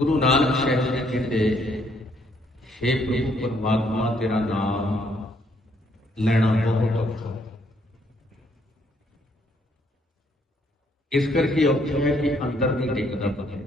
ਗੁਰੂ ਨਾਨਕ ਸਾਹਿਬ ਜੀ ਕਹਿੰਦੇ हे ਪ੍ਰਭੂ ਪਰਮਾਤਮਾ ਤੇਰਾ ਨਾਮ ਲੈਣਾ ਬਹੁਤ ਔਖਾ ਹੈ ਇਸ ਕਰਕੇ ਔਖਾ ਹੈ ਕਿ ਅੰਦਰ ਨਹੀਂ ਟਿਕਦਾ ਪਤਾ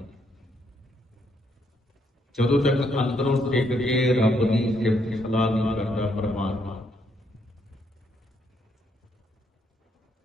ਜਦੋਂ ਤੱਕ ਅੰਦਰੋਂ ਟਿਕ ਕੇ ਰੱਬ ਦੀ ਸਿਫਤ ਸਲਾਹ ਨਹੀਂ ਕਰਦਾ ਪਰਮਾਤਮਾ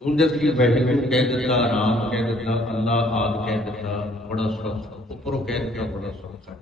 ਉਹਦੇ ਕੀ ਵੈਗਰੂ ਕਹਿ ਦਿੱਤਾ ਰਾਮ ਕਹਿ ਦਿੱਤਾ, ਅੱਲਾ ਆਦ ਕਹਿ ਦਿੱਤਾ, ਬੜਾ ਸੌਖਾ। ਉੱਪਰੋਂ ਕਹਿ ਦਿੱਤਾ, ਬੜਾ ਸੌਖਾ।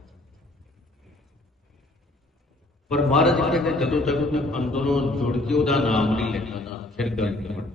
ਪਰ ਮਹਾਰਾਜ ਕਹਿੰਦੇ, ਜਦੋਂ ਤੱਕ ਤੂੰ ਅੰਦਰੋਂ ਜੁੜ ਕੇ ਉਹਦਾ ਨਾਮ ਨਹੀਂ ਲੈਂਦਾ ਨਾ, ਫਿਰ ਗੱਲ ਨਹੀਂ ਬਣਦੀ।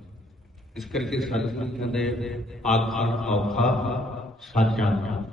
ਇਸ ਕਰਕੇ ਸਤਿਗੁਰੂ ਕਹਿੰਦੇ ਆਖਣ ਔਖਾ, ਸੱਚ ਆਖਣਾ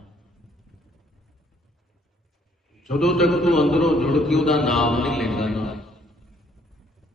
ਜਦੋਂ ਤੱਕ ਤੂੰ ਅੰਦਰੋਂ ਜੁੜ ਕੇ ਉਹਦਾ ਨਾਮ ਨਹੀਂ ਲੈਂਦਾ ਨਾ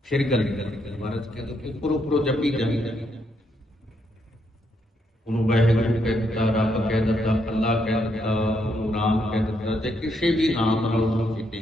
ਫਿਰ ਗੱਲ ਨਹੀਂ ਕਰਦੀ ਮਹਾਰਾਜ ਕਹਿੰਦੇ ਕਿ ਉੱਪਰੋਂ ਉੱਪਰੋਂ ਉਹਨੂੰ ਵਾਹਿਗੁਰੂ ਕਹਿ ਦਿੱਤਾ, ਰੱਬ ਕਹਿ ਦਿੱਤਾ, ਅੱਲਾ ਕਹਿ ਦਿੱਤਾ, ਉਹਨੂੰ ਰਾਮ ਕਹਿ ਦਿੱਤਾ ਤੇ ਕਿਸੇ ਵੀ ਨਾਮ ਨਾਲ ਉਹਨੂੰ ਕੀਤੀ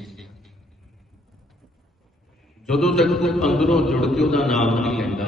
ਜਦੋਂ ਤੱਕ ਤੂੰ ਅੰਦਰੋਂ ਜੁੜ ਕੇ ਉਹਦਾ ਨਾਮ ਨਹੀਂ ਲੈਂਦਾ,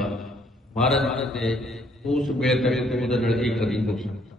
ਮਹਾਰਾਜ ਤੇ ਉਸ ਵੇਲੇ ਤੱਕ ਤੂੰ ਉਹਦੇ ਨਾਲ ਇੱਕ ਕਦੀ ਹੋ ਸਕਦਾ।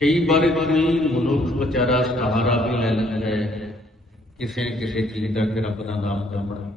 ਕਈ ਵਾਰ ਕੋਈ ਮਨੁੱਖ ਵਿਚਾਰਾ ਸਹਾਰਾ ਵੀ ਲੈ ਲੈਂਦਾ ਹੈ ਕਿਸੇ न ਕਿਸੇ ਚੀਜ਼ ਦਾ ਕਿ ਰੱਬ ਦਾ ਨਾਮ ਜਪਣਾ।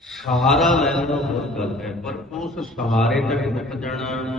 ਸਹਾਰਾ ਲੈਣਾ ਹੋਰ ਗੱਲ ਹੈ, ਪਰ ਉਸ ਸਹਾਰੇ ਤੱਕ ਪਹੁੰਚ ਜਾਣਾ,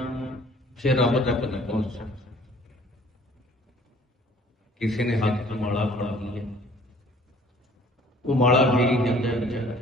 ਫਿਰ ਰੱਬ ਤੱਕ ਨਾ ਪਹੁੰਚ ਸਕਦਾ ਕਿਸੇ ਨੇ ਹੱਥ 'ਚ ਮਾਲਾ ਫੜਾ ਲਈ ਹੈ ਉਹ ਮਾਲਾ ਫੇਰੀ ਜਾਂਦਾ ਹੈ ਵਿਚਾਰਾ।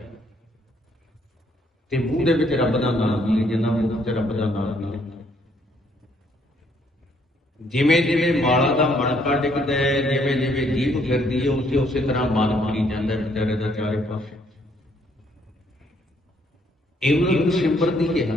ਤੇ ਮੂੰਹ ਦੇ ਵਿੱਚ ਰੱਬ ਦਾ ਨਾਮ ਵੀ ਹੈ ਜਿੰਨਾ ਮੂੰਹ 'ਚ ਰੱਬ ਦਾ ਨਾਮ ਵੀ ਜਿਵੇਂ ਜਿਵੇਂ ਮਾਲਾ ਦਾ ਮਣਕਾ ਡਿੱਗਦਾ ਹੈ ਜਿਵੇਂ ਜਿਵੇਂ ਜੀਭ ਫਿਰਦੀ ਹੈ, ਉਸੇ ਉਸੇ ਤਰ੍ਹਾਂ ਮਨ ਫਰੀ ਜਾਂਦਾ ਵਿਚਾਰੇ ਦਾ ਚਾਰੇ ਪਾਸੇ। ਇਹਨੂੰ ਸਿਮਰਦੀ ਕਿਹਾ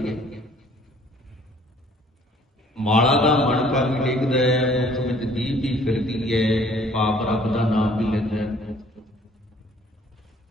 ਮਾਲਾ ਦਾ ਮਣਕਾ ਵੀ ਟਿਕਦਾ ਹੈ, ਉਸ ਵਿੱਚ ਜੀਭ ਵੀ ਫਿਰਦੀ ਹੈ, ਪਾਪ ਰੱਬ ਦਾ ਨਾਮ ਵੀ ਲੈਂਦਾ ਹੈ।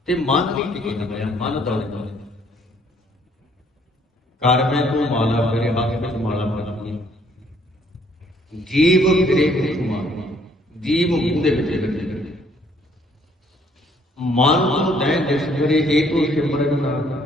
ਤੇ ਮਨ ਵੀ ਟਿਕਿਆ ਹੋਇਆ ਮਨ ਦੌੜਦਾ ਹੈ ਕਰ ਮੈਂ ਤੂੰ ਮਾਲਾ ਫਿਰੇ ਹੱਥ ਵਿੱਚ ਮਾਲਾ ਫੜਦੀ ਹੈ ਜੀਵ ਫਿਰੇ ਹੁਕਮਾ ਜੀਵ ਮੂੰਹ ਦੇ ਵਿੱਚ ਲੱਗੇ ਮਨ ਨੂੰ ਦੈ ਦਿਸ ਫਿਰੇ ਇਹ ਤੋਂ ਸਿਮਰਨ ਨਾ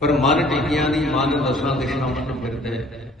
ਪਰ ਮਨ ਟਿਕਿਆ ਨਹੀਂ ਮਨ ਦਸਾਂ ਦਿਸ਼ਾਵਾਂ ਵੱਲ ਫਿਰਦਾ ਹੈ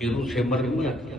ਇਹਨੂੰ ਸਿਮਰਨ ਨਹੀਂ ਆਖਿਆ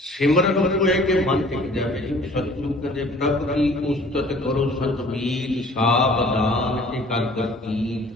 ਸਿਮਰਨ ਉਹ ਹੈ ਕਿ ਮਨ ਟਿਕ ਜਾਵੇ ਜਿਵੇਂ ਸਤਿਗੁਰੂ ਕਹਿੰਦੇ ਪ੍ਰਭ ਕੀ ਉਸਤਤ ਕਰੋ ਸਤਮੀਤ ਸਾਵਧਾਨ ਇਕਾਗਰ ਕੀਤ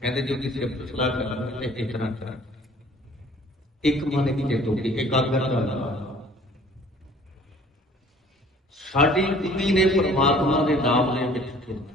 ਕਹਿੰਦੇ ਜੋ ਕਿਸੇ ਸਿਫਤ ਸਲਾਹ ਕਰਨੀ ਤੇ ਇਸ ਤਰ੍ਹਾਂ ਕਰਾਂ ਇੱਕ ਮਨ ਦੀ ਚਿੱਤ ਹੋ ਨਾਲ ਸਾਡੀ ਬੁੱਧੀ ਨੇ ਪਰਮਾਤਮਾ ਦੇ ਨਾਮ ਦੇ ਵਿੱਚ ਠੁਰਨਾ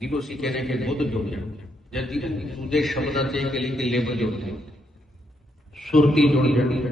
ਜਿਹਨੂੰ ਅਸੀਂ ਕਹਿੰਦੇ ਕਿ ਬੁੱਧ ਜੁੜ ਜਾਣਾ ਜਦ ਜਿਹਦੇ ਦੂਜੇ ਸ਼ਬਦਾਂ ਤੇ ਕਲੀ ਕਿ ਲੇਬਰ ਜੁੜ ਸੁਰਤੀ ਜੁੜ ਜਾਣੀ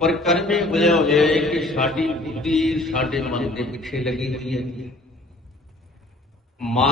ਪਰ ਕਰਮੇ ਹੋਇਆ ਹੋਇਆ ਹੈ ਕਿ ਸਾਡੀ ਬੁੱਧੀ ਸਾਡੇ ਮਨ ਦੇ ਪਿੱਛੇ ਲੱਗੀ ਹੋਈ ਹੈ।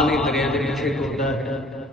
ਨੇ ਦਰਿਆ ਦੇ ਪਿੱਛੇ ਤੁਰਦਾ ਹੈ।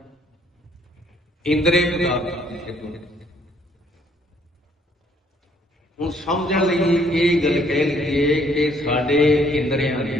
ਇੰਦਰੀ ਪਦਾਰਥ ਹੁਣ ਸਮਝਣ ਲਈ ਇਹ ਗੱਲ ਕਹਿ ਲਈਏ ਕਿ ਸਾਡੇ ਇੰਦਰੀਆਂ ਨੇ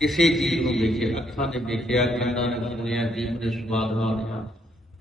ਕਿਸੇ ਚੀਜ਼ ਨੂੰ ਵੇਖਿਆ, ਅੱਖਾਂ ਨੇ ਵੇਖਿਆ, ਕੰਨਾਂ ਨੇ ਸੁਣਿਆ, ਜੀਭ ਨੇ ਸਵਾਦ ਮਾਣਿਆ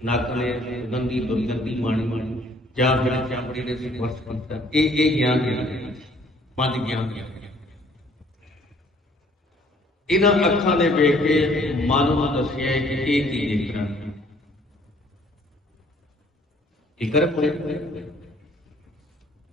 ਨੱਕ ਨੇ ਗੰਦੀ ਦੁਰਗੰਧੀ ਮਾਣੀ ਮਾਣੀ ਜਾਂ ਫਿਰ ਚਮੜੀ ਦੇ ਸਪਰਸ਼ ਕੀਤਾ। ਇਹ ਇਹ ਗਿਆਨ ਦੇ ਪੰਜ ਗਿਆਨ ਦੇ ਇਹਨਾਂ ਅੱਖਾਂ ਨੇ ਵੇਖ ਕੇ ਮਨ ਨੂੰ ਦੱਸਿਆ ਕਿ ਇਹ ਕੀ ਇਸ ਤਰ੍ਹਾਂ ਕਰ ਪੜੇ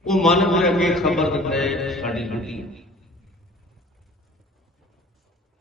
ਉਹ ਮਨ ਫਿਰ ਅੱਗੇ ਖਬਰ ਦਿੰਦਾ ਹੈ, ਸਾਡੀ ਬੁੱਧੀ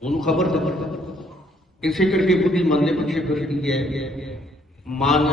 ਉਹਨੂੰ ਖਬਰ ਦਿੰਦਾ ਇਸੇ ਕਰਕੇ ਬੁੱਧੀ ਮਨ ਦੇ ਪਿੱਛੇ ਫਿਰਦੀ ਹੈ। ਮਨ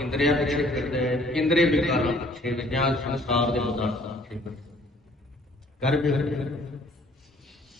ਇੰਦਰੀਆਂ ਪਿੱਛੇ ਫਿਰਦਾ ਹੈ, ਇੰਦਰੀ ਵਿਕਾਰਾਂ ਪਿੱਛੇ ਜਾਂ ਸੰਸਾਰ ਦੇ ਪਦਾਰਥਾਂ ਪਿੱਛੇ ਫਿਰਦਾ ਕਰ ਵੀ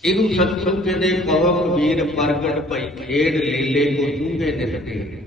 ਇਹਨੂੰ ਸਤਿਗੁਰੂ ਕਹਿੰਦੇ ਕਹੋ ਕਬੀਰ, ਪ੍ਰਗਟ ਭਈ ਖੇਡ ਲੀਲੇ ਕੋ ਜੂਗੇ ਨਿਸਤੇ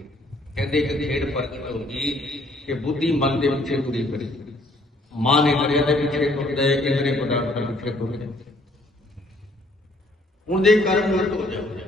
ਕਹਿੰਦੇ ਇੱਕ ਖੇਡ ਪ੍ਰਗਟ ਹੋ ਕਿ ਬੁੱਧੀ ਮਨ ਦੇ ਪਿੱਛੇ ਤੁਰੀ ਫਿਰੇ। ਮਨ ਇੰਦਰੀਆਂ ਦੇ ਪਿੱਛੇ ਤੁਰਦਾ ਹੈ ਇੰਦਰੀ ਪਦਾਰਥਾਂ ਪਿੱਛੇ ਤੁਰਦਾ ਹੁਣ ਦੇ ਕਰਮ ਉਲਟ ਹੋ ਜਾਂਦੇ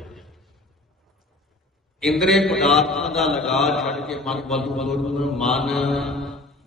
ਇੰਦਰੀ ਪਦਾਰਥਾਂ ਦਾ ਲਗਾ ਛੱਡ ਕੇ ਮਨ ਵੱਲ ਵੱਲ ਮਨ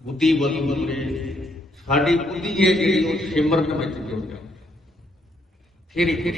ਬੁੱਧੀ ਵੱਲ ਵੱਲ ਸਾਡੀ ਬੁੱਧੀ ਹੈ ਜਿਹੜੀ ਉਹ ਸਿਮਰਨ ਵਿੱਚ ਜੁੜ ਜਾਂਦੀ ਫਿਰ ਇੱਕ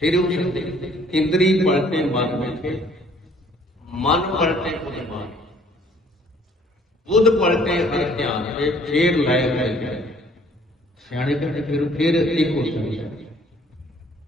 ਫਿਰ ਉਹ ਇੰਦਰੀ ਪਲਟੇ ਮਨ ਵਿੱਚ ਮਨ ਪਲਟੇ ਬੁੱਧ ਬੁੱਧ ਪਲਟੇ ਹਰ ਧਿਆਨ ਤੇ ਫੇਰ ਲੈ ਲੈ ਸਿਆਣੇ ਕਹਿੰਦੇ ਫਿਰ ਫਿਰ ਇੱਕ ਹੋ ਜਾਂਦਾ।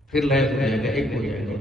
ਫਿਰ ਲੈ ਹੋ ਜਾਏਗਾ ਇੱਕ ਹੋ ਜਾਏਗਾ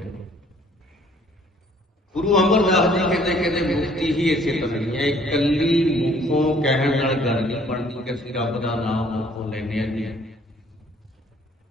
ਗੁਰੂ ਅਮਰਦਾਸ ਜੀ ਕਹਿੰਦੇ ਕਹਿੰਦੇ ਮੁਕਤੀ ਹੀ ਇਸੇ ਤਰ੍ਹਾਂ ਹੀ। ਹੈ ਇਕੱਲੀ ਮੁਖੋਂ ਕਹਿਣ ਨਾਲ ਗੱਲ ਨਹੀਂ ਬਣਦੀ ਕਿ ਅਸੀਂ ਰੱਬ ਦਾ ਨਾਮ ਮੁਖੋਂ ਲੈਨੇ ਆ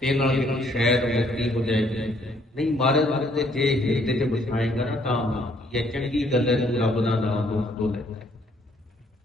ਤੇ ਨਾਲ ਕਿ ਸ਼ਾਇਦ ਮੁਕਤੀ ਹੋ ਜਾਏਗੀ ਨਹੀਂ, ਮਹਾਰਾਜ ਮਹਾਰਾਜ ਦੇ ਜੇ ਹਿਰਦੇ ਤੇ ਬਸਾਏਗਾ ਨਾ ਤਾਂ ਇਹ ਚੰਗੀ ਗੱਲ ਹੈ, ਤੂੰ ਰੱਬ ਦਾ ਨਾਮ ਮੁਖ ਤੋਂ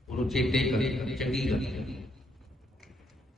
ਉਹਨੂੰ ਚੇਤੇ ਕਰੇ, ਚੰਗੀ ਗੱਲ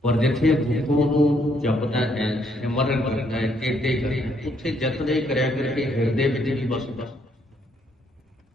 ਪਰ ਜਿੱਥੇ ਮੁਖੋਂ ਨੂੰ ਜਪਦਾ ਹੈ, ਸਿਮਰਨ ਕਰਦਾ ਹੈ, ਚੇਤੇ ਕਰੇ, ਉੱਥੇ ਜਤਨ ਇਹ ਕਰਿਆ ਕਰਕੇ ਹਿਰਦੇ ਵਿੱਚ ਵੀ ਬਸ ਬਸ।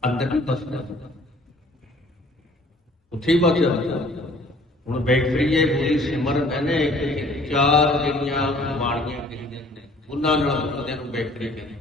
ਅੰਦਰ ਵੀ ਬਸਦਾ ਉੱਥੇ ਹੀ ਬਸ। ਹੁਣ ਬੈਟਰੀ ਹੈ ਬੋਲੀ ਸਿਮਰਨ ਕਹਿੰਦੇ ਇੱਕ ਚਾਰ ਜਿਹੜੀਆਂ ਬਾਣੀਆਂ ਕਹਿੰਦੇ ਨੇ ਉਹਨਾਂ ਨਾਲ ਬੰਦਿਆਂ ਨੂੰ ਬੈਟਰੀ ਕਹਿੰਦੇ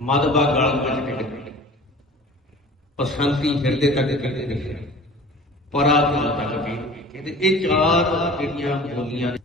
ਮਦਬਾ ਗਲ ਵਿੱਚ ਟਿਕ ਪਸੰਦੀ ਹਿਰਦੇ ਤੱਕ ਕਹਿੰਦੇ ਨੇ ਪਰਾਤਮਾ ਤੱਕ ਵੀ ਕਹਿੰਦੇ ਇਹ ਚਾਰ ਜਿਹੜੀਆਂ ਬੋਲੀਆਂ ਨੇ,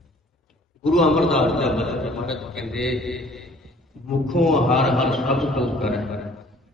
ਗੁਰੂ ਅਮਰਦਾਸ ਦਾ ਬਚਨ ਮਹਾਰਾਜ ਕਹਿੰਦੇ, ਮੁਖੋਂ ਹਰ ਹਰ ਸਭ ਤੋਂ ਕਰ,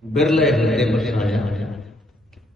ਬਿਰਲੇ ਹਿਰਦੇ ਬਸਾਇਆ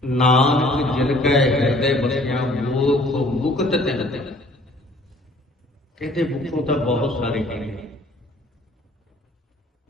ਨਾਨਕ ਜਿਨ ਕੈ ਹਿਰਦੇ ਬਸਿਆ ਮੋਖ ਮੁਕਤ ਤਿਨ ਕਹਿੰਦੇ ਮੁਖੋਂ ਤਾਂ ਬਹੁਤ ਸਾਰੇ ਕਹਿੰਦੇ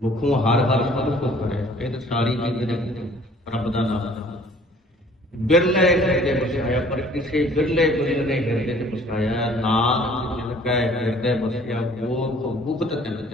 ਮੁਖੋਂ ਹਰ ਹਰ ਸ਼ਬਦ ਤੋਂ ਕਰੇ ਇਹ ਤਾਂ ਸਾਰੀ ਚੀਜ਼ ਨੇ। ਰੱਬ ਦਾ ਨਾਮ। ਬਿਰਲੇ ਹਿਰਦੇ ਬਸਾਇਆ ਪਰ ਕਿਸੇ ਬਿਰਲੇ ਬਿਰਲੇ ਹਿਰਦੇ ਤੇ ਬਸਾਇਆ, ਨਾਨਕ ਜਿਨ ਕੈ ਹਿਰਦੇ ਬਸਿਆ ਮੋਖ ਮੁਕਤ ਤਿਨ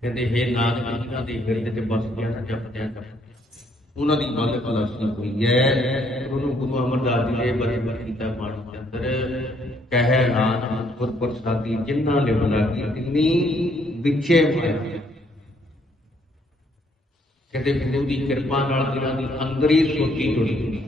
ਕਹਿੰਦੇ, ਹੇ ਨਾਨਕ, ਜਿਨ੍ਹਾਂ ਦੇ ਹਿਰਦੇ ਤੇ ਬਸ ਗਿਆ ਜਪਦਿਆਂ ਉਹਨਾਂ ਦੀ ਗੱਲ ਖਲਾਸੀ ਹੋਈ ਹੈ। ਉਹਨੂੰ ਗੁਰੂ ਅਮਰਦਾਸ ਜੀ ਨੇ ਬੜੇ ਬੜੇ ਬਾਣੀ ਦੇ ਅੰਦਰ ਕਹਿ ਨਾਨਕ ਗੁਰ ਪ੍ਰਸਾਦੀ ਜਿਨ੍ਹਾਂ ਨੇ ਬੁਲਾਈ ਤਿੰਨੀ ਵਿਚੇ ਮਾਇਆ ਕਹਿੰਦੇ ਗੁਰੂ ਦੀ ਕਿਰਪਾ ਨਾਲ ਜਿਹਨਾਂ ਦੀ ਅੰਦਰ ਹੀ ਸੋਚੀ ਜੁੜੀ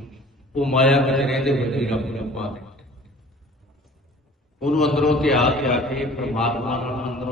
ਉਹ ਮਾਇਆ ਵਿੱਚ ਰਹਿੰਦੇ ਹੋਏ ਰੱਬ ਨੂੰ ਪਾ ਦੇ ਉਹਨੂੰ ਅੰਦਰੋਂ ਧਿਆਨ ਧਿਆ ਕੇ ਪ੍ਰਮਾਤਮਾ ਨਾਲ ਅੰਦਰੋਂ